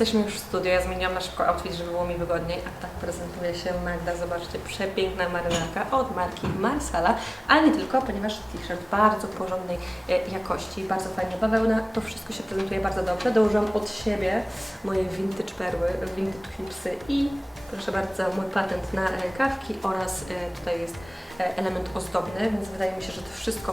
Jesteśmy już w studio, ja zmieniłam na szybko outfit, żeby było mi wygodniej, a tak prezentuje się Magda. Zobaczcie, przepiękna marynarka od marki Marsala, ale nie tylko, ponieważ t-shirt bardzo porządnej e, jakości, bardzo fajna bawełna, to wszystko się prezentuje bardzo dobrze. Dołożyłam od siebie moje vintage perły, vintage clipsy i proszę bardzo, mój patent na rękawki oraz e, tutaj jest e, element ozdobny, więc wydaje mi się, że to wszystko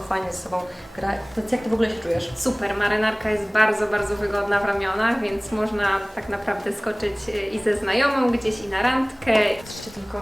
fajnie ze sobą gra. Powiedz, jak Ty w ogóle się czujesz? Super, marynarka jest bardzo, bardzo wygodna w ramionach, więc można tak naprawdę skoczyć i ze znajomą gdzieś i na randkę. Patrzcie tylko,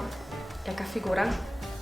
jaka figura,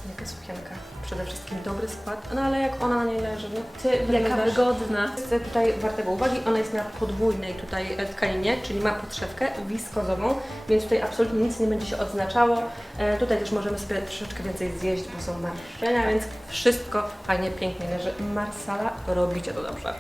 jaka sukienka. Przede wszystkim dobry skład, no ale jak ona na niej leży, no ty Jaka wyglądasz- wygodna. Jest tutaj wartego uwagi, ona jest na podwójnej tutaj e, tkaninie, czyli ma podszewkę wiskozową, więc tutaj absolutnie nic nie będzie się odznaczało. E, tutaj też możemy sobie troszeczkę więcej zjeść, bo są marszczenia, więc wszystko fajnie, pięknie leży. Marsala, robicie to dobrze.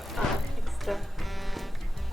Ekstra.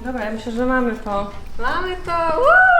Dobra, ja myślę, że mamy to. Mamy to! Woo!